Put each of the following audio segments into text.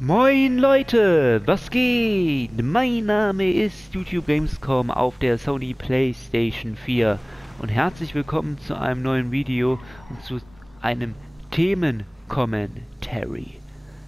Moin Leute, was geht? Mein Name ist YouTube Gamescom auf der Sony Playstation 4 und herzlich willkommen zu einem neuen Video und zu einem Themen-Commentary.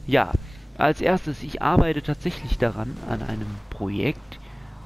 Ja, als erstes, ich arbeite tatsächlich daran, an einem Projekt,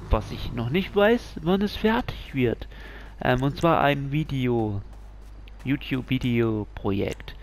was ich noch nicht weiß, wann es fertig wird. Ähm, und zwar ein Video, YouTube-Video-Projekt.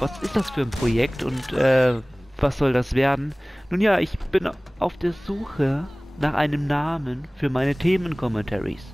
Was ist das für ein Projekt und äh, was soll das werden? Nun ja, ich bin auf der Suche nach einem Namen für meine Themen-Commentaries,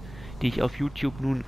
die ich auf YouTube nun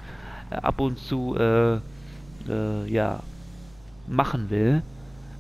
äh, ab und zu, äh, äh, ja, machen will.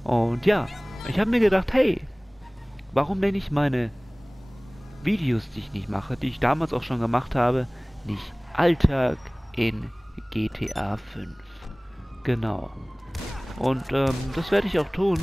Und ja, ich habe mir gedacht, hey, warum nenne ich meine Videos, die ich nicht mache, die ich damals auch schon gemacht habe, nicht Alltag in GTA 5. Genau. Und ähm, das werde ich auch tun.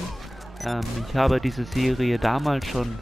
Ähm, ich habe diese Serie damals schon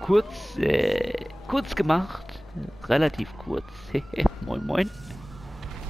kurz, äh, kurz gemacht. Relativ kurz. moin moin.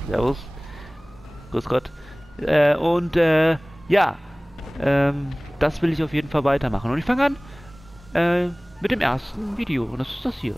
Servus. Grüß Gott. Äh, und äh, ja, ähm, das will ich auf jeden Fall weitermachen. Und ich fange an äh, mit dem ersten Video. Und das ist das hier.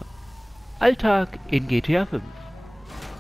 Alltag in GTA 5.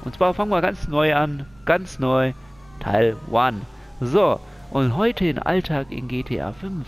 Und zwar fangen wir ganz neu an. Ganz neu. Teil 1. So, und heute in Alltag in GTA 5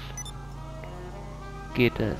geht es.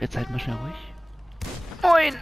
Jetzt halt mal schnell ruhig. Moin!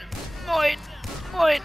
Moin! Moin!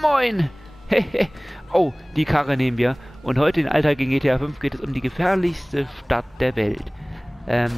Moin! Hehe! oh, die Karre nehmen wir. Und heute in Alltag in GTA 5 geht es um die gefährlichste Stadt der Welt. Ähm,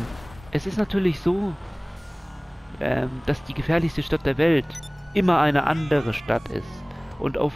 es ist natürlich so, ähm, dass die gefährlichste Stadt der Welt immer eine andere Stadt ist. Und auf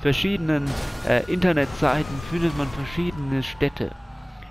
verschiedenen äh, Internetseiten findet man verschiedene Städte.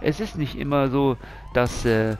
Es ist nicht immer so, dass... Äh,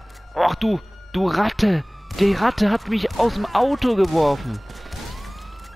du, du Ratte! Die Ratte hat mich aus dem Auto geworfen!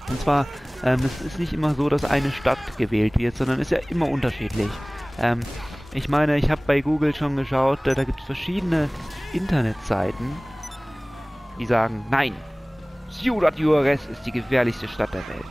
Und zwar, ähm, es ist nicht immer so, dass eine Stadt gewählt wird, sondern ist ja immer unterschiedlich. Ähm, ich meine, ich habe bei Google schon geschaut, da, da gibt es verschiedene Internetseiten, die sagen, nein, Ciudad Juarez ist die gefährlichste Stadt der Welt.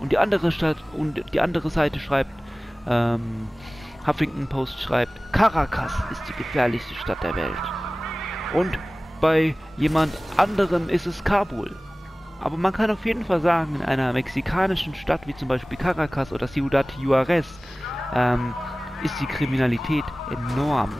Und die andere Stadt und die andere Seite schreibt, ähm, Huffington Post schreibt, Caracas ist die gefährlichste Stadt der Welt. Und bei jemand anderem ist es Kabul. Aber man kann auf jeden Fall sagen, in einer mexikanischen Stadt wie zum Beispiel Caracas oder Ciudad Juarez ähm, ist die Kriminalität enorm.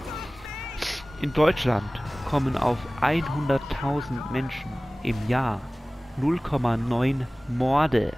In Deutschland kommen auf 100.000 Menschen im Jahr 0,9 Morde.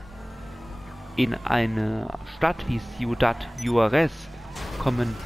In eine Stadt wie Ciudad Juarez kommen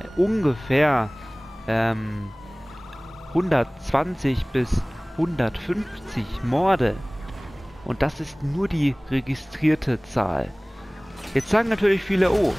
äh, ungefähr ähm, 120 bis 150 Morde. Und das ist nur die registrierte Zahl. Jetzt sagen natürlich viele, oh,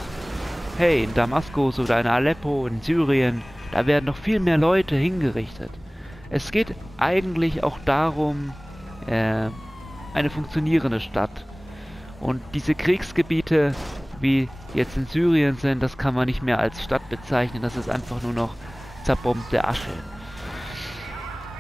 hey, in Damaskus oder in Aleppo, in Syrien, da werden noch viel mehr Leute hingerichtet. Es geht eigentlich auch darum, äh, eine funktionierende Stadt. Und diese Kriegsgebiete, wie jetzt in Syrien sind, das kann man nicht mehr als Stadt bezeichnen. Das ist einfach nur noch zerbombte Asche.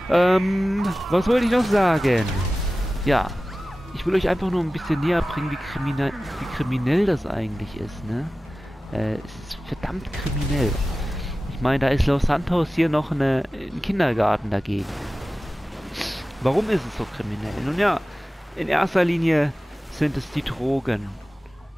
Ähm, was wollte ich noch sagen? Ja, ich will euch einfach nur ein bisschen näher bringen, wie, kriminell, wie kriminell das eigentlich ist, ne? Äh, es ist verdammt kriminell. Ich meine, da ist Los Santos hier noch eine, ein Kindergarten dagegen. Warum ist es so kriminell? Nun ja, in erster Linie sind es die Drogen.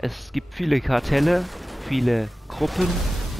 Es gibt viele Kartelle, viele Gruppen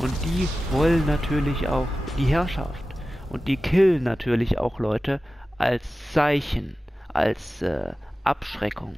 und die wollen natürlich auch die Herrschaft. Und die killen natürlich auch Leute als Zeichen, als äh, Abschreckung.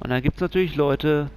Und dann gibt es natürlich Leute,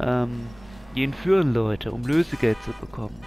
ähm, die entführen Leute, um Lösegeld zu bekommen.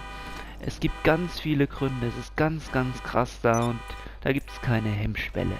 Es gibt ganz viele Gründe, es ist ganz, ganz krass da und da gibt es keine Hemmschwelle.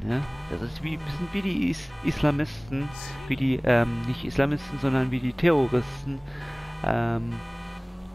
Ne? Das ist wie, sind wie die Is Islamisten, wie die, ähm, nicht Islamisten, sondern wie die Terroristen, ähm,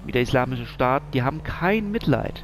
wie der Islamische Staat, die haben kein Mitleid.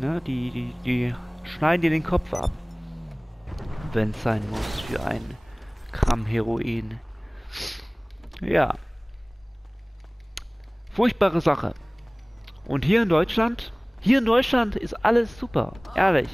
Ne? Die, die, die schneiden dir den Kopf ab. Wenn es sein muss für ein Gramm Heroin. Ja. Furchtbare Sache. Und hier in Deutschland, hier in Deutschland ist alles super, ehrlich.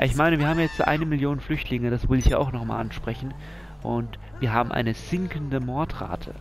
Ich meine, wir haben jetzt eine Million Flüchtlinge, das will ich ja auch nochmal ansprechen. Und wir haben eine sinkende Mordrate.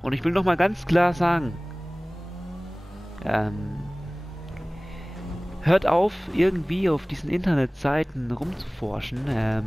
Und ich will nochmal ganz klar sagen, ähm, hört auf, irgendwie auf diesen Internetseiten rumzuforschen, ähm,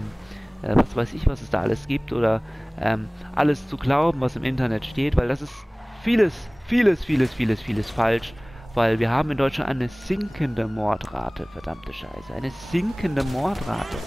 äh, was weiß ich, was es da alles gibt, oder ähm, alles zu glauben, was im Internet steht, weil das ist vieles, vieles, vieles, vieles, vieles falsch, weil wir haben in Deutschland eine sinkende Mordrate, verdammte Scheiße, eine sinkende Mordrate.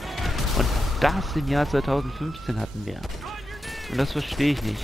Und das im Jahr 2015 hatten wir. Und das verstehe ich nicht.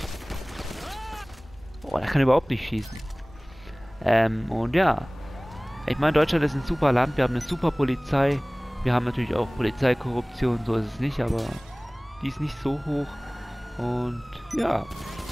Boah, der kann überhaupt nicht schießen. Ähm, und ja. Ich meine, Deutschland ist ein super Land, wir haben eine super Polizei. Wir haben natürlich auch Polizeikorruption, so ist es nicht, aber die ist nicht so hoch. Und ja,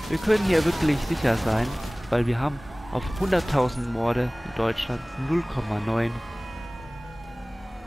wir können hier wirklich sicher sein, weil wir haben auf 100.000 Morde in Deutschland 0,9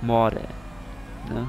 Morde. Ne?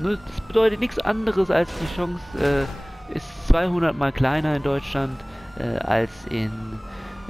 Das bedeutet nichts anderes als die Chance äh, ist 200 mal kleiner in Deutschland äh, als in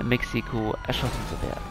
Mexiko erschossen zu werden.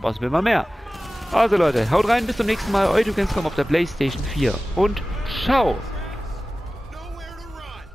Was will man mehr? Also Leute, haut rein, bis zum nächsten Mal. Euer Gamescom auf der Playstation 4. Und ciao!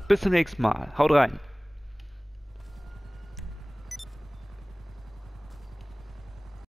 Bis zum nächsten Mal. Haut rein.